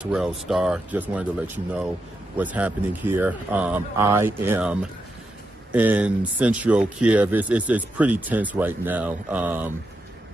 Terrell Starr. Just wanted to let you know what's happening here. Um, I am in central Kiev. It's, it's, it's pretty tense right now um,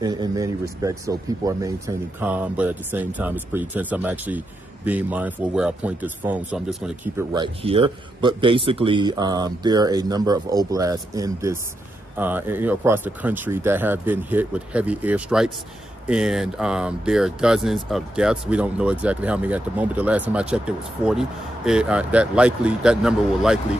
in, in, many respects. So people are maintaining calm, but at the same time, it's pretty tense. I'm actually being mindful where I point this phone, so I'm just going to keep it right here. But basically, um, there are a number of oblasts in this, uh, you know, across the country that have been hit with heavy airstrikes and um, there are dozens of deaths. We don't know exactly how many at the moment. The last time I checked, it was 40. It, uh, that likely that number will likely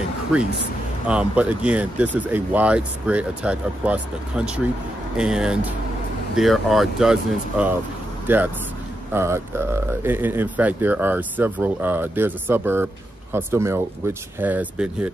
increase. Um, but again, this is a widespread attack across the country, and there are dozens of deaths. Uh, uh, in, in, fact, there are several. Uh, there's a suburb, Hostomel, which has been hit,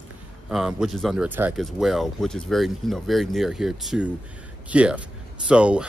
um, which is under attack as well, which is very, you know, very near here to Kiev. So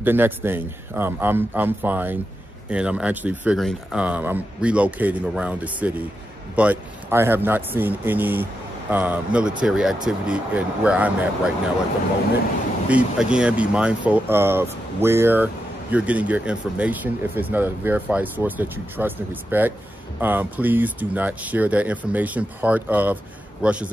the next thing, um, I'm, I'm fine and I'm actually figuring, um, I'm relocating around the city, but I have not seen any uh, military activity in where I'm at right now at the moment. Be Again, be mindful of where you're getting your information. If it's not a verified source that you trust and respect, um, please do not share that information. Part of Russia's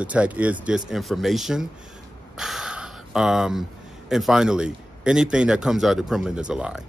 attack is disinformation. Um, and finally, anything that comes out of the Kremlin is a lie.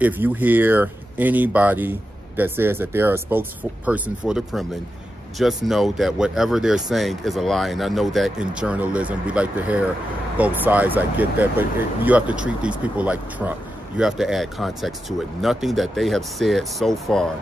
If you hear anybody that says that they're a spokesperson for the Kremlin, just know that whatever they're saying is a lie. And I know that in journalism, we like to hear both sides. I get that, but it, you have to treat these people like Trump. You have to add context to it. Nothing that they have said so far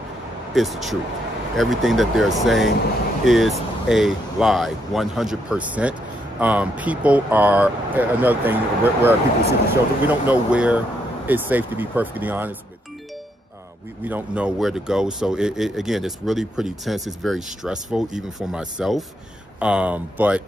is the truth. Everything that they're saying is a lie, 100%. Um, people are, another thing, where, where are people seeking shelter? We don't know where it's safe to be perfectly honest with you. Uh, we, we don't know where to go. So it, it, again, it's really pretty tense. It's very stressful, even for myself. Um, but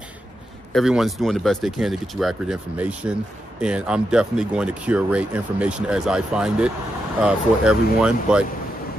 everyone's doing the best they can to get you accurate information. And I'm definitely going to curate information as I find it uh, for everyone. But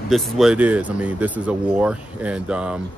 this is what it is. I mean, this is a war and um,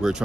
we're trying